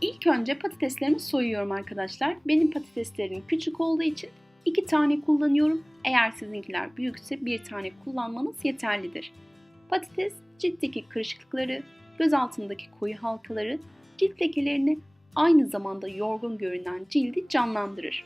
İlk önce patateslerimi soyuyorum arkadaşlar. Benim patateslerim küçük olduğu için iki tane kullanıyorum. Eğer sizinkiler büyükse bir tane kullanmanız yeterlidir. Patates ciltteki kırışıklıkları, göz altındaki koyu halkaları, cilt lekelerini aynı zamanda yorgun görünen cildi canlandırır.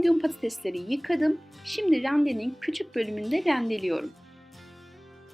Soyduğum patatesleri yıkadım. Şimdi rendenin küçük bölümünde rendeliyorum.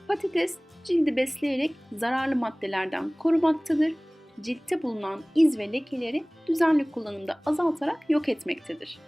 Patates cildi besleyerek zararlı maddelerden korumaktadır. Ciltte bulunan iz ve lekeleri düzenli kullanımda azaltarak yok etmektedir.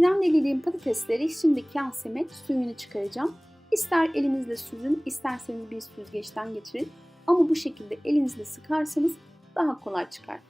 Rendelediğim patatesleri şimdi kaseme suyunu çıkaracağım. İster elinizle süzün, isterseniz bir süzgeçten geçirin. Ama bu şekilde elinizle sıkarsanız daha kolay çıkar.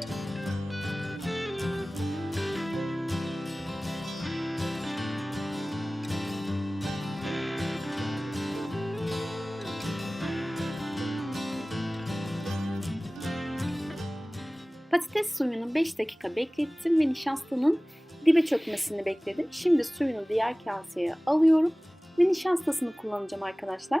Patates suyunu 5 dakika beklettim ve nişastanın dibe çökmesini bekledim. Şimdi suyunu diğer kaseye alıyorum ve nişastasını kullanacağım arkadaşlar.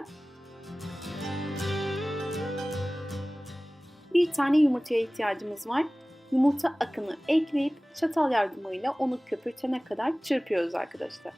Bir tane yumurtaya ihtiyacımız var. Yumurta akını ekleyip çatal yardımıyla onu köpürtene kadar çırpıyoruz arkadaşlar.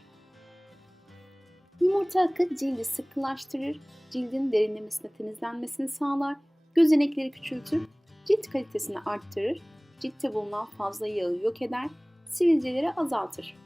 Yumurta akı cildi sıkılaştırır, cildin derinlemesine temizlenmesini sağlar, gözenekleri küçültür cilt kalitesini arttırır, ciltte bulunan fazla yağı yok eder, sivilceleri azaltır.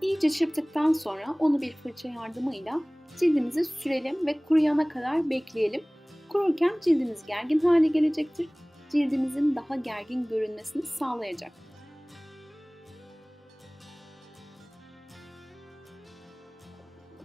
İyice çırptıktan sonra onu bir fırça yardımıyla cildimize sürelim ve kuruyana kadar bekleyelim. Kururken cildimiz gergin hale gelecektir. Cildimizin daha gergin görünmesini sağlayacak.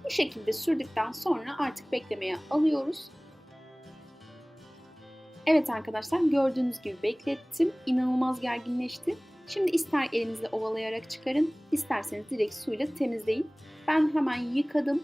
Bu şekilde sürdükten sonra artık beklemeye alıyoruz. Evet arkadaşlar gördüğünüz gibi beklettim. İnanılmaz gerginleşti. Şimdi ister elinizle ovalayarak çıkarın, isterseniz direkt suyla temizleyin. Ben hemen yıkadım.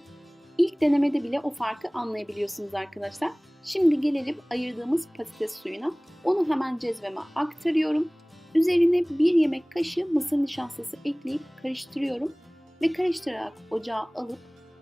İlk denemede bile o farkı anlayabiliyorsunuz arkadaşlar. Şimdi gelelim ayırdığımız patates suyuna. Onu hemen cezveme aktarıyorum. Üzerine bir yemek kaşığı mısır nişastası ekleyip karıştırıyorum. Ve karıştırarak ocağa alıp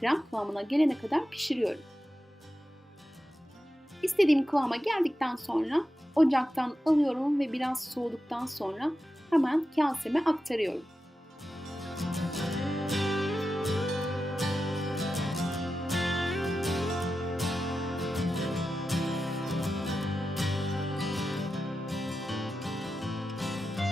krem kıvamına gelene kadar pişiriyorum. İstediğim kıvama geldikten sonra ocaktan alıyorum ve biraz soğuduktan sonra hemen kaseme aktarıyorum.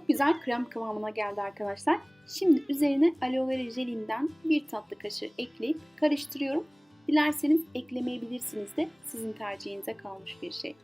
Çok güzel krem kıvamına geldi arkadaşlar. Şimdi üzerine aloe vera jelinden bir tatlı kaşığı ekleyip karıştırıyorum. Dilerseniz eklemeyebilirsiniz de sizin tercihinize kalmış bir şey.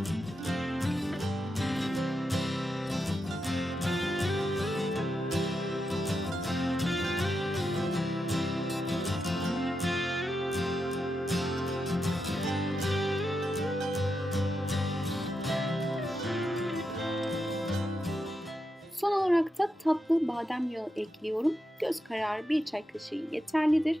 Son olarak da tatlı badem yağı ekliyorum. Göz kararı bir çay kaşığı yeterlidir.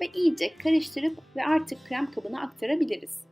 Ve iyice karıştırıp ve artık krem kabına aktarabiliriz.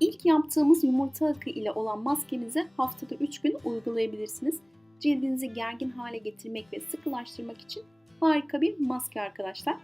İlk yaptığımız yumurta akı ile olan maskemizi haftada 3 gün uygulayabilirsiniz. Cildinizi gergin hale getirmek ve sıkılaştırmak için harika bir maske arkadaşlar.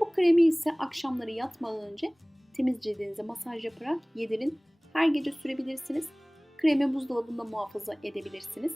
Bu kremi ise akşamları yatmadan önce temiz cildinize masaj yaparak yedirin. Her gece sürebilirsiniz. Kremi buzdolabında muhafaza edebilirsiniz.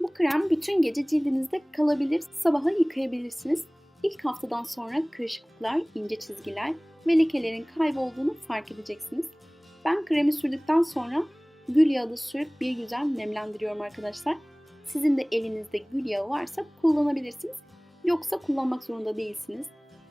Bu krem bütün gece cildinizde kalabilir, sabaha yıkayabilirsiniz. İlk haftadan sonra kırışıklıklar, ince çizgiler ve lekelerin kaybolduğunu fark edeceksiniz. Ben kremi sürdükten sonra gül yağı sürüp bir güzel nemlendiriyorum arkadaşlar. Sizin de elinizde gül yağı varsa kullanabilirsiniz. Yoksa kullanmak zorunda değilsiniz.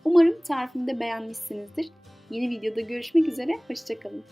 Umarım tarifimi de beğenmişsinizdir. Yeni videoda görüşmek üzere, hoşçakalın.